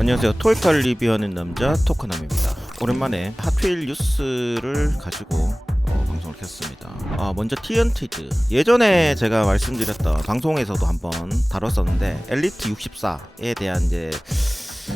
안녕하세요. 토이칼 리뷰하는 남자 토크남입니다. 오랜만에 핫휠 뉴스를 가지고 어, 방송을 켰습니다. 아, 먼저 티언티드. 예전에 제가 말씀드렸던 방송에서도 한번 다뤘었는데 엘리트 64에 대한 이제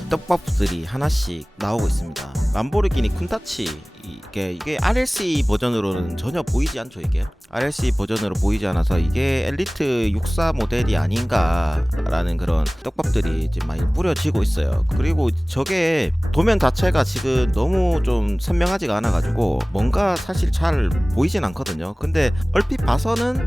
떡밥들이 하나씩 나오고 있습니다. 람보르기니 쿤타치 이게 이게 RLC 버전으로는 전혀 보이지 않죠 이게 RLC 버전으로 보이지 않아서 이게 엘리트 64 모델이 아닌가라는 그런 떡밥들이 이제 많이 뿌려지고 있어요. 그리고 저게 도면 자체가 지금 너무 좀 선명하지가 않아 가지고 뭔가 사실 잘 보이진 않거든요. 근데 얼핏 봐서는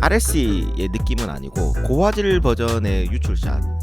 RLC의 느낌은 아니고 고화질 버전의 유출샷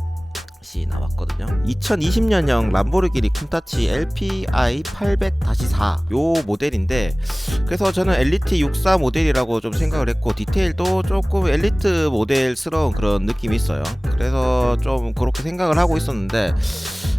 이 나왔거든요. 2020년형 람보르기니 쿤타치 LPI 800-4 요 모델인데 그래서 저는 엘리트 64 모델이라고 좀 생각을 했고 디테일도 조금 엘리트 모델스러운 그런 느낌이 있어요. 그래서 좀 그렇게 생각을 하고 있었는데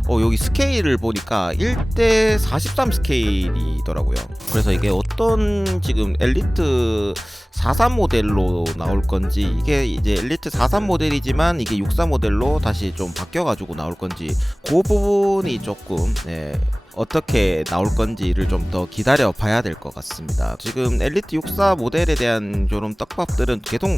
어, 여기 스케일을 보니까 1대 43 스케일이더라고요. 그래서 이게 어떤 지금 엘리트 43 모델로 나올 건지 이게 이제 엘리트 43 모델이지만 이게 64 모델로 다시 좀 바뀌어 가지고 나올 건지 그 부분이 조금 네, 어떻게 나올 건지를 좀 더 기다려 봐야 될 것 같습니다. 지금 엘리트 64 모델에 대한 이런 떡밥들은 계속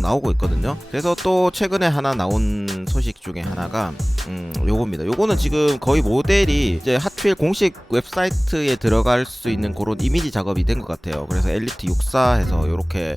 나오고 있거든요. 그래서 또 최근에 하나 나온 소식 중에 하나가 음, 요겁니다. 요거는 지금 거의 모델이 이제 핫휠 공식 웹사이트에 들어갈 수 있는 그런 이미지 작업이 된 것 같아요. 그래서 엘리트 64 해서 이렇게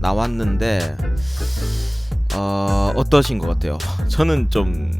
나왔는데 어, 어떠신 것 같아요? 저는 좀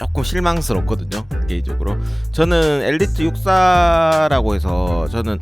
조금 실망스럽거든요 개인적으로. 저는 엘리트 64라고 해서 저는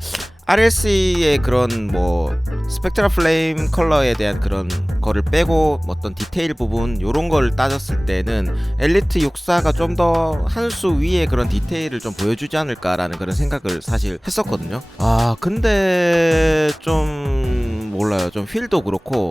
RLC의 그런 뭐 스펙트라 플레임 컬러에 대한 그런 거를 빼고 어떤 디테일 부분 요런 걸 따졌을 때는 엘리트 64가 좀 더 한 수 위에 그런 디테일을 좀 보여주지 않을까라는 그런 생각을 사실 했었거든요. 아 근데 좀 몰라요. 좀 휠도 그렇고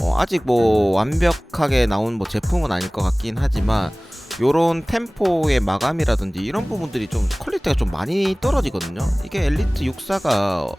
어, 아직 뭐 완벽하게 나온 뭐 제품은 아닐 것 같긴 하지만 요런 템포의 마감이라든지 이런 부분들이 좀 퀄리티가 좀 많이 떨어지거든요. 이게 엘리트 64가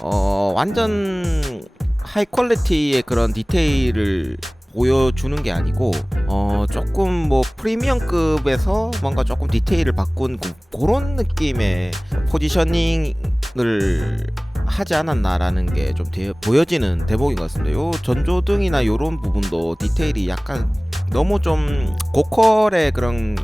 어 완전 하이 퀄리티의 그런 디테일을 보여주는 게 아니고 어 조금 뭐 프리미엄급에서 뭔가 조금 디테일을 바꾼 그, 그런 느낌의 포지셔닝을 하지 않았나라는 게 좀 보여지는 대목인 것 같습니다. 요 전조등이나 요런 부분도 디테일이 약간 너무 좀 고퀄의 그런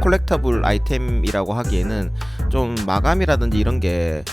콜렉터블 아이템이라고 하기에는 좀 마감이라든지 이런 게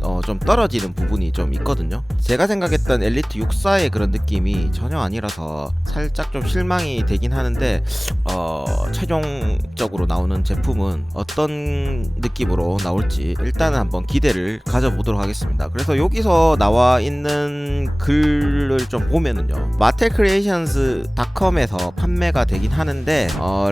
어, 좀 떨어지는 부분이 좀 있거든요. 제가 생각했던 엘리트 64의 그런 느낌이 전혀 아니라서 살짝 좀 실망이 되긴 하는데 어, 최종적으로 나오는 제품은 어떤 느낌으로 나올지 일단은 한번 기대를 가져보도록 하겠습니다. 그래서 여기서 나와 있는 글을 좀 보면은요. 마텔 크리에이션스닷컴에서 판매가 되긴 하는데 어,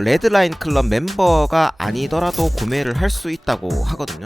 레드라인 클럽 멤버가 아니더라도 구매를 할 수 있다고 하거든요.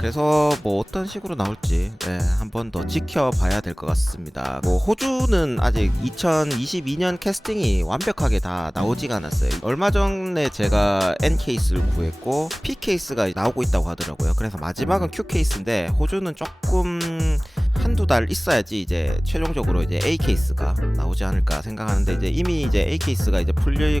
그래서 뭐 어떤 식으로 나올지 네, 한번 더 지켜봐야 될 것 같습니다. 뭐 호주는 아직 2022년 캐스팅이 완벽하게 다 나오지가 않았어요. 얼마 전에 제가 N 케이스를 구했고 P 케이스가 나오고 있다고 하더라고요. 그래서 마지막은 Q 케이스인데 호주는 조금 한두 달 있어야지 이제 최종적으로 이제 A 케이스가 나오지 않을까 생각하는데 이제 이미 이제 A 케이스가 이제 풀리,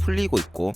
풀리고 있고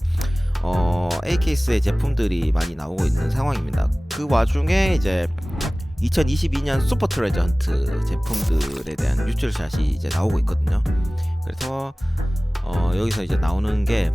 어, A 케이스의 제품들이 많이 나오고 있는 상황입니다. 그 와중에 이제 2022년 슈퍼 트레저 헌트 제품들에 대한 유출샷이 이제 나오고 있거든요. 그래서 어, 여기서 이제 나오는 게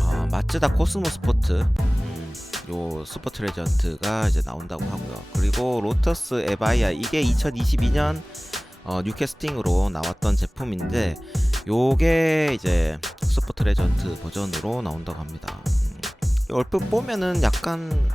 어, 마츠다 코스모 스포트 음, 요 슈퍼 트레저 헌트가 이제 나온다고 하고요. 그리고 로터스 에바이아 이게 2022년 어, 뉴캐스팅으로 나왔던 제품인데 요게 이제 슈퍼 트레전트 버전으로 나온다고 합니다. 음, 얼핏 보면은 약간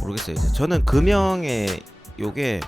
모르겠어요. 이제 저는 금형에 요게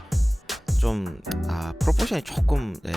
좀 아, 프로포션이 조금 네,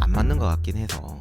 안 맞는 것 같긴 해서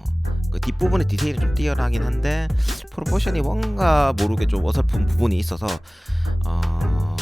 그 뒷부분의 디테일이 좀 뛰어나긴 한데 프로포션이 뭔가 모르게 좀 어설픈 부분이 있어서 어,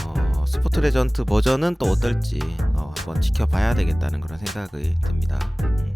스포트 레전트 버전은 또 어떨지 어, 한번 지켜봐야 되겠다는 그런 생각이 듭니다. 음.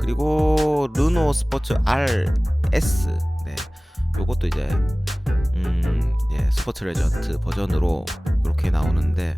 그리고 르노 스포츠 RS 네 요것도 이제 음, 예, 스포츠 레전트 버전으로 이렇게 나오는데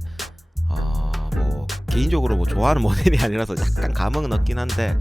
어, 뭐 개인적으로 뭐 좋아하는 모델이 아니라서 약간 감흥은 없긴 한데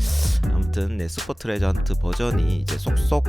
아무튼 네, 스포트 레전트 버전이 이제 속속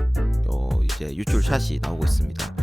어, 이제 유출샷이 나오고 있습니다.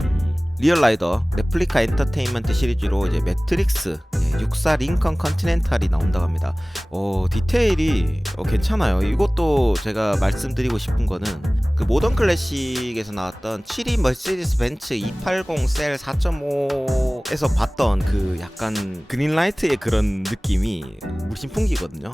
음, 리얼라이더 레플리카 엔터테인먼트 시리즈로 이제 매트릭스 예, 64 링컨 컨티넨탈이 나온다고 합니다. 어, 디테일이 어, 괜찮아요. 이것도 제가 말씀드리고 싶은 거는 그 모던 클래식에서 나왔던 7위 머시디스 벤츠 280 셀 4.5 에서 봤던 그 약간 그린라이트의 그런 느낌이 물씬 풍기거든요.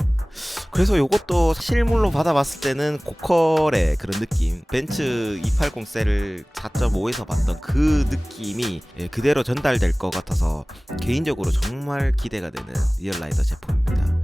그래서 이것도 실물로 받아봤을 때는 고컬의 그런 느낌 벤츠 280 셀을 4.5에서 봤던 그 느낌이 예, 그대로 전달될 것 같아서 개인적으로 정말 기대가 되는 리얼라이더 제품입니다.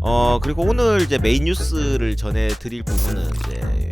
어 그리고 오늘 이제 메인 뉴스를 전해드릴 부분은 이제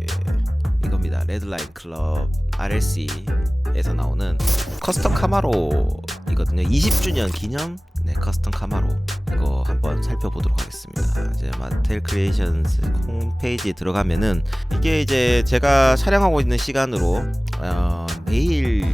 이겁니다. 레드라인 클럽 RLC에서 나오는 커스텀 카마로이거든요. 20주년 기념 네, 커스텀 카마로 이거 한번 살펴보도록 하겠습니다. 이제 마텔 크리에이션스 홈페이지에 들어가면은 이게 이제 제가 촬영하고 있는 시간으로 어, 매일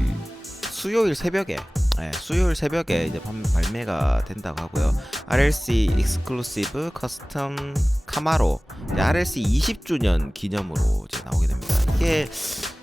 수요일 새벽에 네, 수요일 새벽에 이제 판- 발매가 된다고 하고요. RLC 익스클루시브 커스텀 카마로 RLC 20주년 기념으로 이제 나오게 됩니다. 이게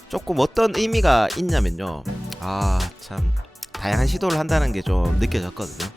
조금 어떤 의미가 있냐면요. 아 참 다양한 시도를 한다는 게 좀 느껴졌거든요.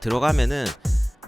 들어가면은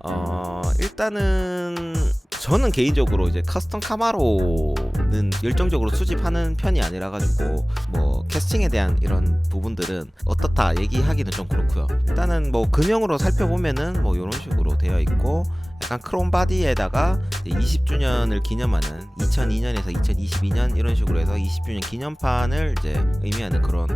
어 일단은 저는 개인적으로 이제 커스텀 카마로 는 열정적으로 수집하는 편이 아니라 가지고 뭐 캐스팅에 대한 이런 부분들은 어떻다 얘기하기는 좀 그렇고요. 일단은 뭐 금형으로 살펴보면은 뭐 이런 식으로 되어 있고 약간 크롬 바디에다가 20주년을 기념하는 2002년에서 2022년 이런 식으로 해서 20주년 기념판을 이제 의미하는 그런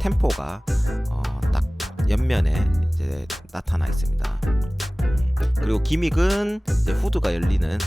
템포가 어, 딱 옆면에 이제 나타나 있습니다. 음, 그리고 기믹은 후드가 열리는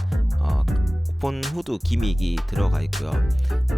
어, 오픈 후드 기믹이 들어가 있고요.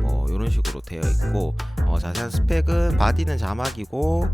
뭐 이런 식으로 되어 있고 어, 자세한 스펙은 바디는 자막이고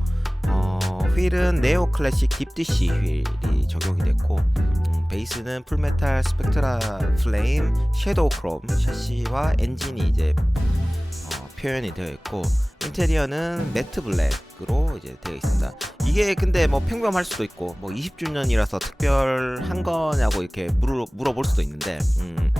어, 휠은 네오 클래식 딥디시 휠이 적용이 됐고 음, 베이스는 풀메탈 스펙트라 플레임 섀도우 크롬 샤시와 엔진이 이제 어, 표현이 되어 있고 인테리어는 매트 블랙으로 이제 되어 있습니다. 이게 근데 뭐 평범할 수도 있고 뭐 20주년이라서 특별한 거냐고 이렇게 물어, 물어볼 수도 있는데 음,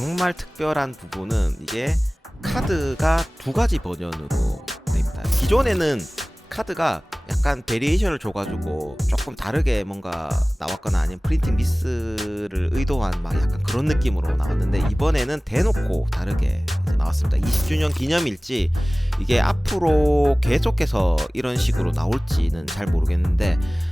정말 특별한 부분은 이게 카드가 두 가지 버전으로 됩니다. 기존에는 카드가 약간 베리에이션을 줘가지고 조금 다르게 뭔가 나왔거나 아니면 프린팅 미스를 의도한 막 약간 그런 느낌으로 나왔는데 이번에는 대놓고 다르게 나왔습니다. 20주년 기념일지 이게 앞으로 계속해서 이런 식으로 나올지는 잘 모르겠는데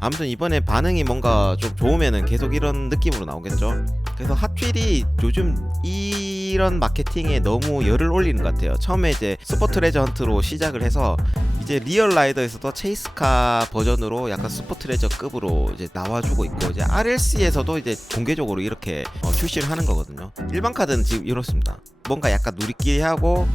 아무튼 이번에 반응이 뭔가 좀 좋으면은 계속 이런 느낌으로 나오겠죠. 그래서 핫휠이 요즘 이런 마케팅에 너무 열을 올리는 것 같아요. 처음에 이제 슈퍼 트레저 헌트로 시작을 해서 이제 리얼 라이더에서도 체이스카 버전으로 약간 슈퍼 트레저급으로 이제 나와주고 있고 이제 RLC에서도 이제 공개적으로 이렇게 어, 출시를 하는 거거든요. 일반 카드는 지금 이렇습니다. 뭔가 약간 누리끼리하고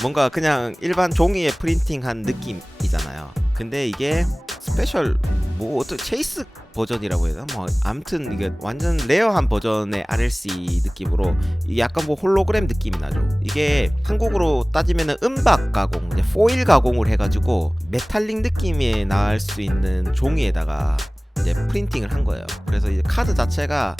뭔가 그냥 일반 종이에 프린팅한 느낌이잖아요. 근데 이게 스페셜 뭐 어떻게 체이스 버전이라고 해야 되나? 뭐 아무튼 이게 완전 레어한 버전의 RLC 느낌으로 약간 뭐 홀로그램 느낌이 나죠. 이게 한국으로 따지면은 음박 가공, 이제 포일 가공을 해가지고 메탈릭 느낌이 날수 있는 종이에다가 이제 프린팅을 한 거예요. 그래서 이제 카드 자체가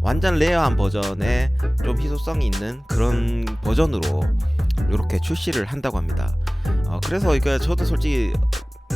완전 레어한 버전의 좀 희소성이 있는 그런 버전으로 이렇게 출시를 한다고 합니다. 어, 그래서 이게 저도 솔직히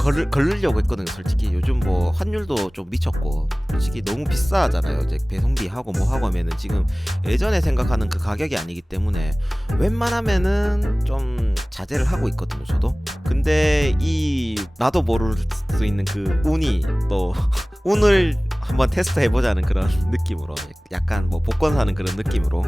걸, 걸으려고 했거든요 솔직히. 요즘 뭐 환율도 좀 미쳤고 솔직히 너무 비싸잖아요. 이제 배송비 하고 뭐 하고 하면은 지금 예전에 생각하는 그 가격이 아니기 때문에 웬만하면은 좀 자제를 하고 있거든요 저도. 근데 이 나도 모를 수 있는 그 운이 또 운을 한번 테스트 해보자는 그런 느낌으로 약간 뭐 복권 사는 그런 느낌으로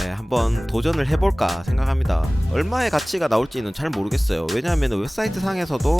예, 한번 도전을 해볼까 생각합니다. 얼마의 가치가 나올지는 잘 모르겠어요. 왜냐하면 웹사이트 상에서도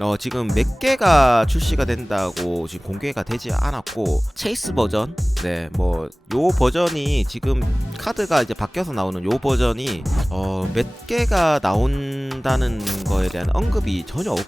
어, 지금 몇 개가 출시가 된다고 지금 공개가 되지 않았고 체이스 버전, 네, 뭐 요 버전이 지금 카드가 이제 바뀌어서 나오는 요 버전이 어, 몇 개가 나온다는 거에 대한 언급이 전혀 없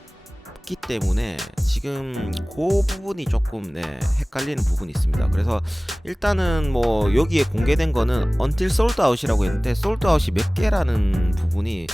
기 때문에 지금 그 부분이 조금 네, 헷갈리는 부분이 있습니다. 그래서 일단은 뭐 여기에 공개된 거는 Sold Out이라고 했는데 Out이 몇 개라는 부분이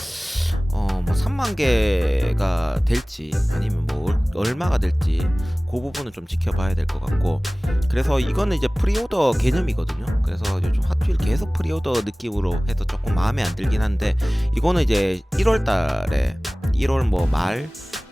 어뭐 3만 개가 될지 아니면 뭐 얼- 얼마가 될지 그 부분은 좀 지켜봐야 될 것 같고 그래서 이거는 이제 프리오더 개념이거든요. 그래서 요즘 핫휠 계속 프리오더 느낌으로 해서 조금 마음에 안 들긴 한데 이거는 이제 1월 달에 1월 뭐 말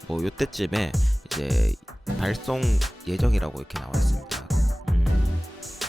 뭐 요때쯤에 이제 발송 예정이라고 이렇게 나와 있습니다. 음,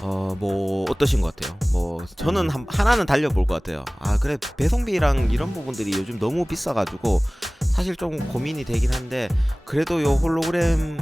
어뭐 어떠신 것 같아요? 뭐 저는 한, 하나는 달려볼 것 같아요. 아 그래 배송비랑 이런 부분들이 요즘 너무 비싸가지고 사실 좀 고민이 되긴 한데 그래도 요 홀로그램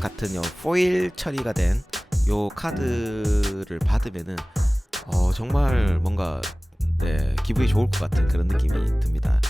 같은 요 포일 처리가 된 요 카드를 받으면은 어 정말 뭔가 네 기분이 좋을 것 같은 그런 느낌이 듭니다.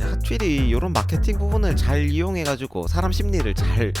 핫휠이 이런 마케팅 부분을 잘 이용해가지고 사람 심리를 잘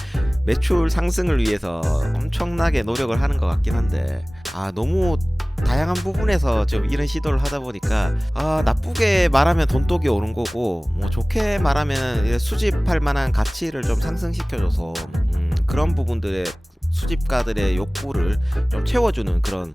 매출 상승을 위해서 엄청나게 노력을 하는 것 같긴 한데 아 너무 다양한 부분에서 좀 이런 시도를 하다 보니까 아 나쁘게 말하면 돈독이 오른 거고 뭐 좋게 말하면 수집할 만한 가치를 좀 상승시켜줘서 음, 그런 부분들의 수집가들의 욕구를 좀 채워주는 그런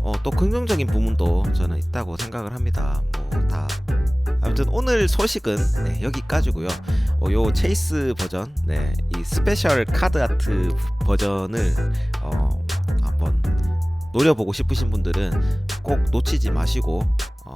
어, 또 긍정적인 부분도 저는 있다고 생각을 합니다. 뭐 다 아무튼 오늘 소식은 네, 여기까지고요. 어, 요 체이스 버전, 네, 이 스페셜 카드 아트 버전을 어, 한번 노려보고 싶으신 분들은 꼭 놓치지 마시고 어,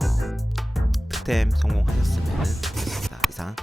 득템 성공하셨으면 좋겠습니다. 이상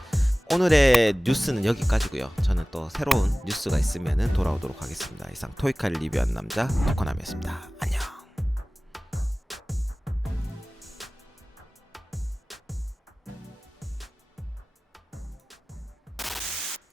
오늘의 뉴스는 여기까지고요. 저는 또 새로운 뉴스가 있으면 돌아오도록 하겠습니다. 이상 토이카를 리뷰한 남자 토커남이었습니다. 안녕.